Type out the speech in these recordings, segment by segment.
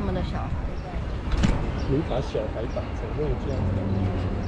他们的小孩在。你把小孩打成肉酱。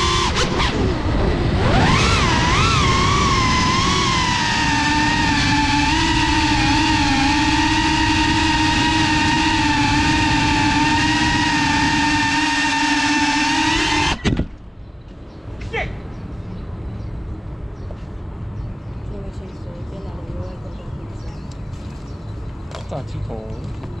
啊，低头。